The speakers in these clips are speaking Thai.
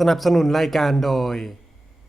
สนับสนุนรายการโดย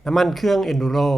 น้ำมันเครื่อง Enduro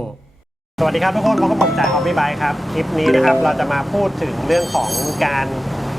สวัสดีครับทุกคนพบกับผมจาก Hobby Bike ครับ คลิปนี้นะครับเราจะมาพูดถึงเรื่องของการ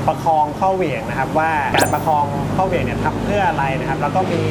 ประคองเข้าเหวี่ยงนะครับ ว่าการประคองเข้าเหวี่ยงเนี่ยทำเพื่ออะไรนะครับ แล้วก็มี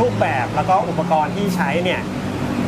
รูปแบบแล้วก็อุปกรณ์ที่ใช้เนี่ย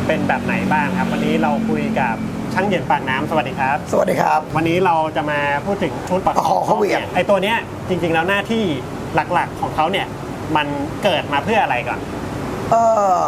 เป็นแบบไหนบ้างครับ วันนี้เราคุยกับช่างเหยียนปากน้ำสวัสดีครับ สวัสดีครับ วันนี้เราจะมาพูดถึงชุดประประคองเข้าเหวี่ยงไอตัวเนี้ยจริงๆแล้วหน้าที่หลักๆของเขาเนี่ยมันเกิดมาเพื่ออะไรก่อน เออ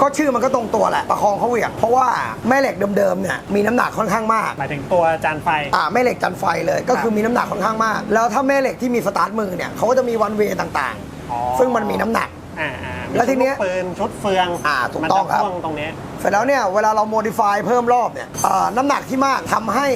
ก็ชื่อมันก็ตรงตัวแหละประคองเขาเหวี่ยงเพราะว่าแม่เหล็กเดิมๆเนี่ยมีน้ำหนักค่อนข้างมาก หมายถึงตัวจานไฟ อ่าแม่เหล็กจันไฟเลยก็คือมีน้ำหนักค่อนข้างมาก แล้วถ้าแม่เหล็กที่มีสตาร์ทมือเนี่ยเขาก็จะมีวันเวย์ต่างอ๋อ ๆ ซึ่งมันมีน้ำหนัก อ่าอ่ามีแล้วทีเนี้ยชุดลูกปืนชุดเฟืองอ่าถูกมันต้จะองครับพ่วงตรงเนี้ย เสร็จแล้วเนี่ยเวลาเราโมดิฟายเพิ่มรอบเนี่ยอ่าน้ำหนักที่มากทำให้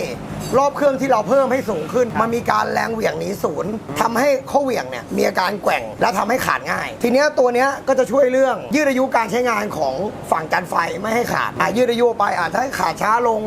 รอบเครื่องที่เราเพิ่มให้สูงขึ้น มันมีการแรงเหวี่ยงหนีศูนย์ทำให้ข้อเหวี่ยงเนี่ยมีอาการแกว่งและทำให้ขาดง่าย ทีเนี้ยตัวเนี้ยก็จะช่วยเรื่องยืดอายุการใช้งานของฝั่งจานไฟไม่ให้ขาดอะยืดอายุออกไปอาจจะให้ขาดช้าลง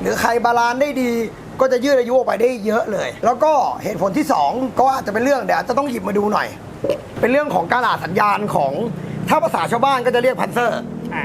หรือใครบาลานซ์ได้ดีก็จะยืดอายุออกไปได้เยอะเลย แล้วก็เหตุผลที่สองก็อาจจะเป็นเรื่องเดี๋ยวจะต้องหยิบมาดูหน่อย เป็นเรื่องของการอ่านสัญญาณของถ้าภาษาชาวบ้านก็จะเรียกพันเซอร์อ่า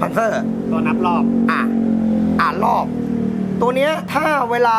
พันเซอร์ตัวนับรอบ อะอ่านรอบ ตัวเนี้ยถ้าเวลา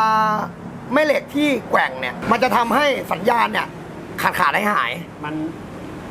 แม่เหล็กที่แกว่งเนี่ย มันจะทำให้สัญญาณเนี่ยขาดขาดหายหายมัน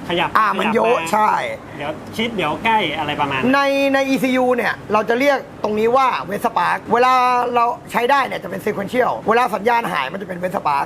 ขยับอ่ามันโยขบใช่ เดี๋ยวชิดเดี๋ยวใกล้อะไรประมาณในใน ECU เนี่ยเราจะเรียกตรงนี้ว่าเวสปาร์กเวลาเราใช้ได้เนี่ยจะเป็น sequential เวลาสัญญาณหายมันจะเป็นเวสปาร์ก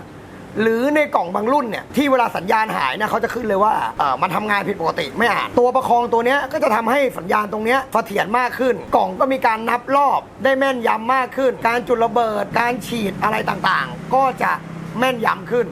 หรือในกล่องบางรุ่นเนี่ยที่เวลาสัญญาณหายเนี่ยเขาจะขึ้นเลยว่าเออมันทำงานผิดปกติไม่อ่านตัวประคองตัวเนี้ยก็จะทำให้สัญญาณตรงเนี้ยเสถียรมากขึ้น กล่องก็มีการนับรอบได้แม่นยำมากขึ้น การจุดระเบิด การฉีดอะไรต่างๆ ก็จะแม่นยำขึ้น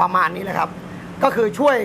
ประมาณนี้เลยครับ ก็คือช่วย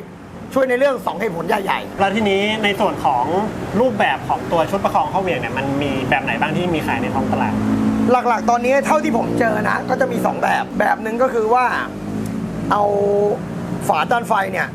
ช่วยในเรื่องสองเหตุผลใหญ่ๆ แล้วทีนี้ในส่วนของรูปแบบของตัวชุดประคองเข้าเหวี่ยงเนี่ยมันมีแบบไหนบ้างที่มีขายในท้องตลาด หลักๆ ตอนนี้เท่าที่ผมเจอนะ ก็จะมี 2 แบบ แบบหนึ่งก็คือว่า เอาฝาจานไฟเนี่ย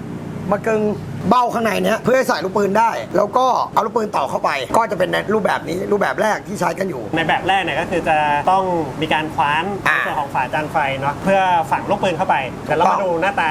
มากึงเบ้าข้างในเนี้ยเพื่อให้ใส่ลูกปืนได้ แล้วก็เอาลูกปืนต่อเข้าไป ก็จะเป็นในรูปแบบนี้รูปแบบแรกที่ใช้กันอยู่ ในแบบแรกเนี่ยก็คือจะต้องมีการคว้านอ่าในส่วนของฝาจานไฟเนาะเพื่อฝังลูกปืนเข้าไปเดี๋ยวเราถูกต้มาองดูหน้าตา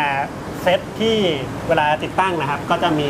เซตที่เวลาติดตั้งนะครับ ก็จะมี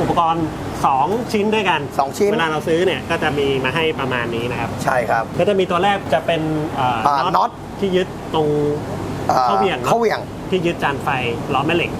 อุปกรณ์ 2 ชิ้นด้วยกันสองชิ้นเวลาเราซื้อเนี่ยก็จะมีมาให้ประมาณนี้นะครับ ใช่ครับ ก็จะมีตัวแรกจะเป็นเอ่ออ่าน็อตที่ยึดตรง อ่อเข้าเหวี่ยงเนอะ เข้าเหวี่ยงที่ยึดจานไฟล้อแม่เหล็ก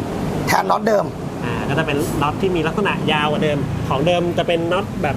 แทนน็อตเดิม อ่าก็จะเป็นน็อตที่มีลักษณะยาวกว่าเดิม ของเดิมจะเป็นน็อตแบบ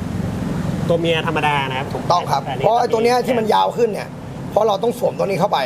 ตัวเมียธรรมดานะครับถูกต้องครับแต่เพราะไอ้ตัวเนี้ยที่มันยาวขึ้นเนี่ย เพราะเราต้องสวมตัวนี้เข้าไป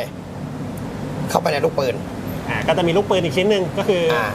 เข้าไปในลูกปืนอ่าก็จะมีลูกปืนอีกชิ้นหนึ่งก็คือออ่า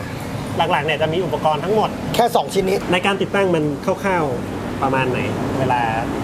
หลักๆเนี่ยจะมีอุปกรณ์ทั้งหมด แค่2ชิ้นนี้ ในการติดตั้งมันคร่าวๆประมาณไหน เวลา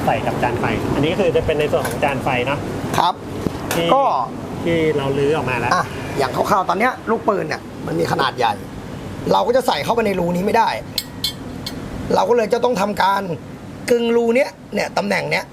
ใส่กับจานไฟ อันนี้ก็คือจะเป็นในส่วนของจานไฟเนาะครับ ที่ก็ ที่เราลื้อออกมาแล้วอะอย่างคร่าวๆตอนเนี้ยลูกปืนเนี่ยมันมีขนาดใหญ่ เราก็จะใส่เข้าไปในรูนี้ไม่ได้ เราก็เลยจะต้องทำการกึงรูเนี้ยเนี่ยตำแหน่งเนี้ย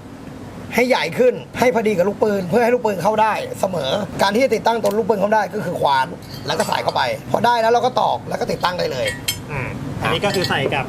ให้ใหญ่ขึ้นให้พอดีกับลูกปืน เพื่อให้ลูกปืนเข้าได้เสมอ การที่จะติดตั้งตัวลูกปืนเข้าได้ก็คือควานแล้วก็ใส่เข้าไปพอได้แล้วเราก็ตอกแล้วก็ติดตั้งได้เลย อ่าอันนี้ก็คือใส่กับ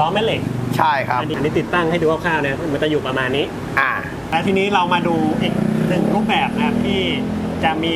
ล้อแม่เหล็กใช่ครับอันนี้อันนี้ติดตั้งให้ดูคร่าวๆเนี่ยมันจะอยู่ประมาณนี้ อ่า แล้วทีนี้เรามาดูอีก หนึ่งรูปแบบนะครับที่จะมี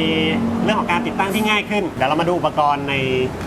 เรื่องของการติดตั้งที่ง่ายขึ้น เดี๋ยวเรามาดูอุปกรณ์ใน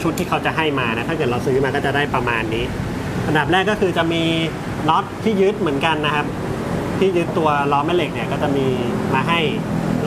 ชุดที่เขาจะให้มานะ ถ้าเกิดเราซื้อมาก็จะได้ประมาณนี้ อันดับแรกก็คือจะมีน็อตที่ยึดเหมือนกันนะครับ ที่ยึดตัวล้อแม่เหล็กเนี่ยก็จะมีมาให้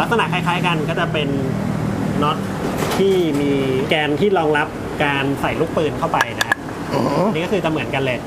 ลักษณะคล้าย ๆ กันก็จะเป็นน็อตที่มีแกนที่รองรับการใส่ลูกปืนเข้าไปนะครับอือหืออันนี้ก็คือจะเหมือนกันเลย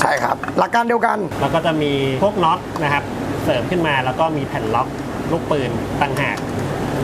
ใช่ครับ หลักการเดียวกัน แล้วก็จะมีพวกน็อตนะครับ เสริมขึ้นมาแล้วก็มีแผ่นล็อก ลูกปืนต่างหาก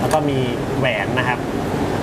แล้วก็มีแหวนนะครับ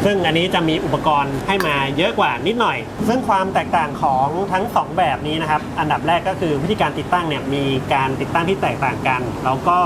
ซึ่งอันนี้จะมีอุปกรณ์ให้มาเยอะกว่านิดหน่อย ซึ่งความแตกต่างของทั้งสองแบบนี้นะครับ อันดับแรกก็คือวิธีการติดตั้งเนี่ยมีการติดตั้งที่แตกต่างกัน แล้วก็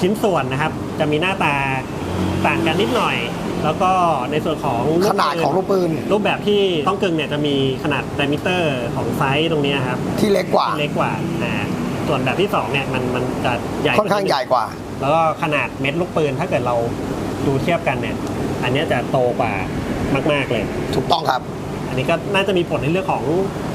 ชิ้นส่วนนะครับ จะมีหน้าตาต่างกันนิดหน่อย แล้วก็ในส่วนของลูขนาดของลูกปืน รูปแบบที่ต้องกึ่งเนี่ยจะมีขนาดไดมิเตอร์ของไซส์ตรงเนี้ยครับที่เล็กกว่าที่เล็กกว่านะส่วนแบบที่สองเนี่ยมันมันจะใหญ่ค่อนข้างใหญ่กว่า แล้วก็ขนาดเม็ดลูกปืนถ้าเกิดเราดูเทียบกันเนี่ย อันเนี้ยจะโตกว่ามาก ๆ เลย ถูกต้องครับ อันนี้ก็น่าจะมีผลในเรื่องของ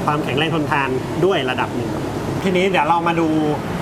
ความแข็งแรงทนทานด้วยระดับหนึ่งทีนี้เดี๋ยวเรามาดู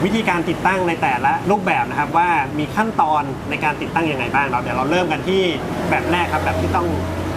วิธีการติดตั้งในแต่ละรูปแบบนะครับ ว่ามีขั้นตอนในการติดตั้งยังไงบ้างเราเดี๋ยวเราเริ่มกันที่แบบแรกครับ แบบที่ต้อง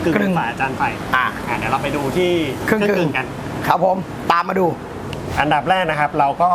กึ่งกึ่งฝาจานไฟอะอะเดี๋ยวเราไปดูที่เครื่องกึ่งกัน ครับผมตามมาดู อันดับแรกนะครับ เราก็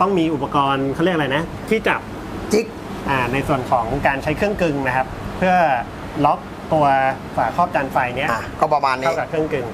ต้องมีอุปกรณ์เขาเรียกอะไรนะ ที่จับ จิกอ่าในส่วนของการใช้เครื่องกึ่งนะครับ เพื่อล็อกตัวฝาครอบจานไฟเนี้ยอะก็ประมาณนี้เข้ากับเครื่องกึ่ง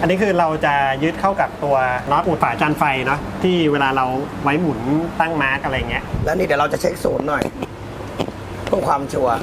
อันนี้คือเราจะยึดเข้ากับตัวน็อตอุดฝาจานไฟเนาะที่เวลาเราไว้หมุนตั้งมาร์กอะไรเงี้ย แล้วนี่เดี๋ยวเราจะเช็คศูนย์หน่อยเพื่อความชัวร์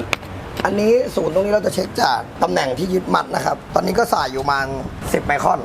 อันนี้ศูนย์ตรงนี้เราจะเช็คจากตำแหน่งที่ยึดมัดนะครับ ตอนนี้ก็สายอยู่ประมาณ10ไมครอน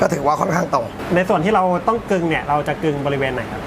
ก็ถือว่าค่อนข้างตรง ในส่วนที่เราต้องกึ่งเนี่ยเราจะกึ่งบริเวณไหนครับ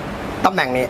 ตำแหน่งนี้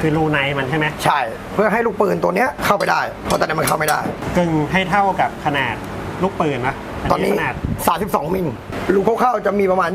คือรูในมันใช่ไหมใช่ เพื่อให้ลูกปืนตัวเนี้ยเข้าไปได้ เพราะตอนนี้มันเข้าไม่ได้ กึ่งให้เท่ากับขนาดลูกปืนนะตอนนี้ขนาด 32 มิลลูกเข้าๆจะมีประมาณ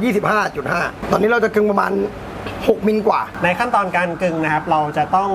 25.5 ตอนนี้เราจะกึ่งประมาณ 6 มิลกว่า ในขั้นตอนการกึ่งนะครับ เราจะต้อง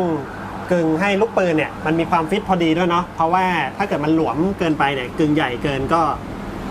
กึ่งให้ลูกปืนเนี่ยมันมีความฟิตพอดีด้วยเนาะเพราะว่าถ้าเกิดมันหลวมเกินไปเนี่ยกึ่งใหญ่เกินก็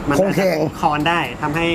มัคงเคงอาจจะคอนได้ทำให้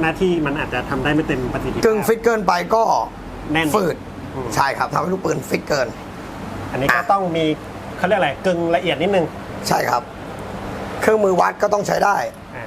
หน้าที่มันอาจจะทำได้ไม่เต็มประสิทธิภาพกึ่งฟิตเกินไปก็แน่น ฝืด อืม ใช่ครับทำให้ลูกปืนฟิตเกิน อันนี้ก็ต้องมีเขาเรียกอะไรกึ่งละเอียดนิดนึงใช่ครับ เครื่องมือวัดก็ต้องใช้ได้อ่า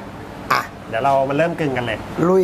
อะเดี๋ยวเรามาเริ่มกึ่งกันเลย ลุย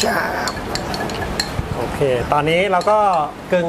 ชาโอเค ตอนนี้เราก็กึง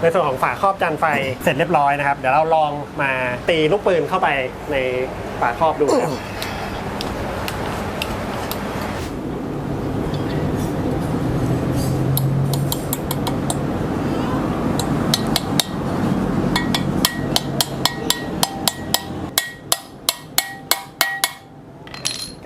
ในส่วนของฝาครอบจานไฟเสร็จเรียบร้อยนะครับ เดี๋ยวเราลองมาตีลูกปืนเข้าไปในฝาครอบดูนะครับ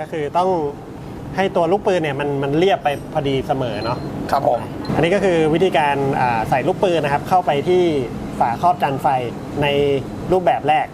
ก็คือต้อง ให้ตัวลูกปืนเนี่ยมันมันเรียบไปพอดีเสมอเนาะครับผม อันนี้ก็คือวิธีการอ่าใส่ลูกปืนนะครับ เข้าไปที่ฝาครอบจานไฟในรูปแบบแรก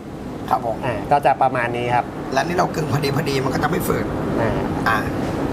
ครับผม อ่าก็จะประมาณนี้ครับและนี่เรากึ่งพอดีพอดีมันก็จะไม่ฝืดอ่า อะ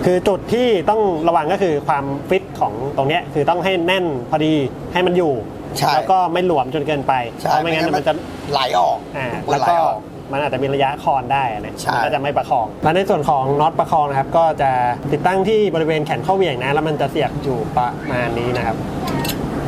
คือจุดที่ต้องระวังก็คือความฟิตของตรงเนี้ยคือต้องให้แน่นพอดีให้มันอยู่ ใช่ แล้วก็ไม่หลวมจนเกินไปใช่เพราะไม่งั้นไม่งั้นมันจะไหลออกอ่าปืนแล้วไหก็ออก มันอาจจะมีระยะคอนได้นะใช่มันก็จะไม่ประคอง แล้วในส่วนของน็อตประคองนะครับ ก็จะติดตั้งที่บริเวณแขนข้อเหวี่ยงนะ แล้วมันจะเสียบอยู่ประมาณนี้นะครับ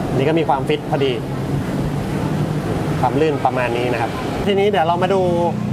อันนี่ก็มีความฟิตพอดี ความลื่นประมาณนี้นะครับ ทีนี้เดี๋ยวเรามาดู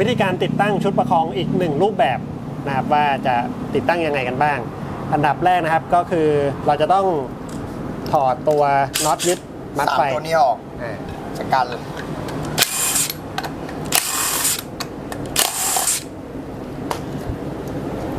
วิธีการติดตั้งชุดประคองอีกหนึ่งรูปแบบนะครับว่าจะติดตั้งยังไงกันบ้าง อันดับแรกนะครับก็คือเราจะต้องถอดตัวน็อตยึดมัดสามไฟตัวนี้ออกอ่า จากกัน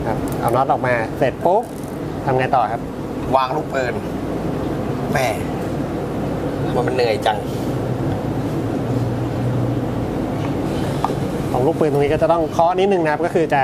ครับ เอาน็อตออกมาเสร็จปุ๊บทำไงต่อครับ วางลูกปืนแหม่มันมันเหนื่อยจัง ของลูกปืนตรงนี้ก็จะต้องเคาะนิดนึงนะครับ ก็คือจะ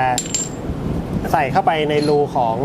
ใส่เข้าไปในรูของ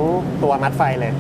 ตัวมัดไฟเลย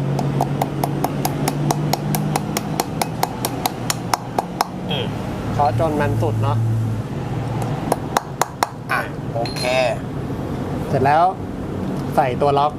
อืมเคาะจนมันสุดเนาะอะโอเค เสร็จแล้วใส่ตัวล็อก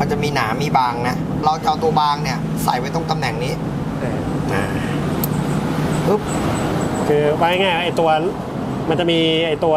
มันจะมีหนา มีบางนะ เราจะเอาตัวบางเนี่ย ใส่ไว้ตรงตำแหน่งนี้อ่าปึ๊บคือว่าง่ายๆไอตัวมันจะมีไอตัว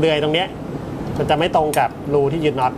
เดือยตรงเนี้ยมันจะไม่ตรงกับรูที่ยึดน็อต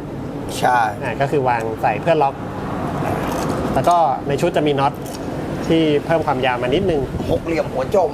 ใช่ อ่าก็คือวางใส่เพื่อล็อก แล้วก็ในชุดจะมีน็อตที่เพิ่มความยาวมานิดนึง หกเหลี่ยมหัวจม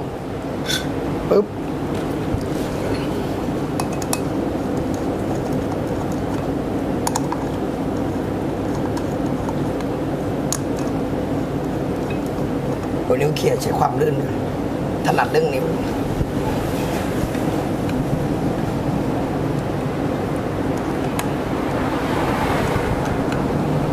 ปึ๊บ ตัวนิ้วเขี่ยใช้ความลื่นถนัดเรื่องนิ้ว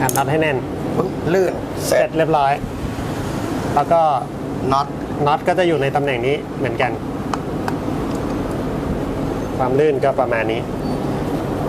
อัดน็อตให้แน่นปึ๊บลื่นเสร็จเรียบร้อย แล้วก็น็อตน็อตก็จะอยู่ในตำแหน่งนี้เหมือนกัน ความลื่นก็ประมาณนี้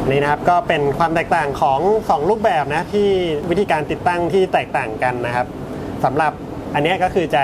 นี่นะครับก็เป็นความแตกต่างของ 2 รูปแบบนะที่วิธีการติดตั้งที่แตกต่างกันนะครับสำหรับอันเนี้ยก็คือจะ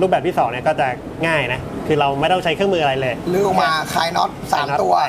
รูปแบบที่2เนี่ยก็จะง่ายนะคือเราไม่ต้องใช้เครื่องมืออะไรเลยลื้อออกมาคลายน็อตสามคลายน็อตตัวไป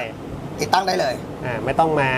ติดตั้งได้เลยอ่าไม่ต้องมา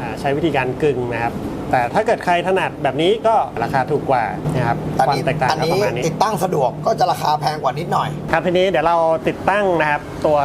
อ่าใช้วิธีการกึ่งนะครับ แต่ถ้าเกิดใครถนัดแบบนี้ก็ราคาถูกกว่านะครับตอนความนี้แตกต่างอันก็นี้ประมาณนี้ติดตั้งสะดวกก็จะราคาแพงกว่านิดหน่อย ครับทีนี้เดี๋ยวเราติดตั้งนะครับตัว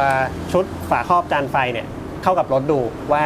ชุดฝาครอบจานไฟเนี่ยเข้ากับรถดูว่า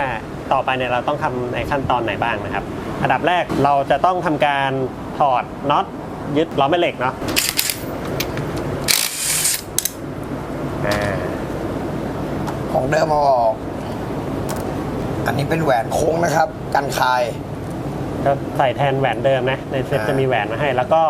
ต่อไปเนี่ยเราต้องทำในขั้นตอนไหนบ้างนะครับ อันดับแรกเราจะต้องทำการถอดน็อตยึดล้อแม่เหล็กเนาะอ่าของเดิมเอาออก อันนี้เป็นแหวนโค้งนะครับ กันคาย ก็ใส่แทนแหวนเดิมนะ ในเซ็ตอ่าจะมีแหวนมาให้ แล้วก็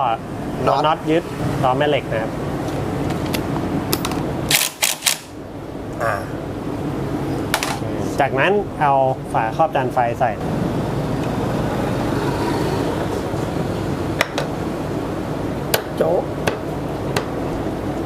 ตัวน็อตน็อตยึดล้อแม่เหล็กนะครับ อ่า จากนั้นเอาฝาครอบจานไฟใส่ โจ๊ะ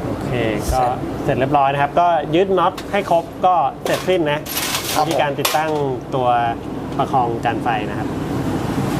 โอเค ก็เสร็จเรียบร้อยนะครับ ก็ยึดน็อตให้ครบก็เสร็จสิ้นนะวิธีการติดตั้งตัวประคองจานไฟนะครับ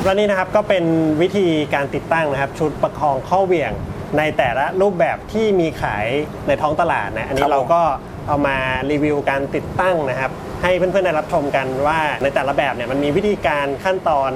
และนี่นะครับก็เป็นวิธีการติดตั้งนะครับ ชุดประคองข้อเหวี่ยงในแต่ละรูปแบบที่มีขายในท้องตลาดนะอันนี้เราก็ เอามารีวิวการติดตั้งนะครับ ให้เพื่อนๆได้รับชมกันว่าในแต่ละแบบเนี่ยมันมีวิธีการขั้นตอน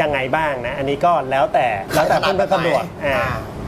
ยังไงบ้างนะ อันนี้ก็แล้วแต่แล้วแต่เพื่อนๆสะดวกอ่า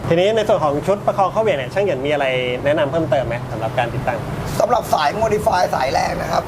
ทีนี้ในส่วนของชุดประคองเข้าเวียนเนี่ยช่างเหยินมีอะไรแนะนำเพิ่มเติมไหมสำหรับการติดตั้งสำหรับสายโมดิฟายสายแรกนะครับ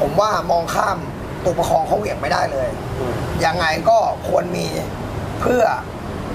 ผมว่ามองข้ามตัวประคองเขาเหวี่ยงไม่ได้เลยอืมยังไงก็ควรมีเพื่อ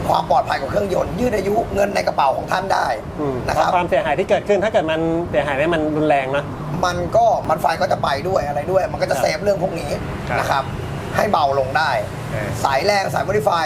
ความปลอดภัยของเครื่องยนต์ ยืดอายุเงินในกระเป๋าของท่านได้อืมนะครับ ความเสียหายที่เกิดขึ้นถ้าเกิดมันเสียหายได้มันรุนแรงเนอะมันก็มันไฟก็จะไปด้วยอะไรด้วย มันก็จะครับเซฟเรื่องพวกนี้ครับนะครับ ให้เบาลงได้อ่าสายแรงสายโมดิฟาย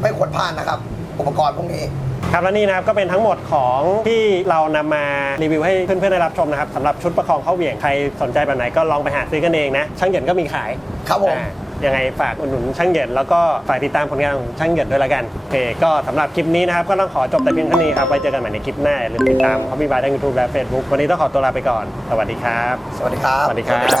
ไม่ควรพลาดนะครับ อุปกรณ์พวกนี้ ครับและนี่นะครับก็เป็นทั้งหมดของที่เรานำมารีวิวให้เพื่อนๆได้รับชมนะครับสำหรับชุดประคองเข้าเหวี่ยงใครสนใจแบบไหนก็ลองไปหาซื้อกันเองนะช่างเหยินก็มีขายครับผม อ่า ยังไงฝากอุดหนุนช่างเหยินแล้วก็ฝากติดตามผลงานของช่างเหยินด้วยละกันโอเคก็สำหรับคลิปนี้นะครับก็ต้องขอจบแต่เพียงเท่านี้ครับไว้เจอกันใหม่ในคลิปหน้าอย่าลืมติดตามเขามีบายทางยูทูบและเฟซบุ๊กวันนี้ต้องขอตัวลาไปก่อน สวัสดีครับ สวัสดีครับ สวัสดีครับค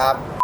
รับ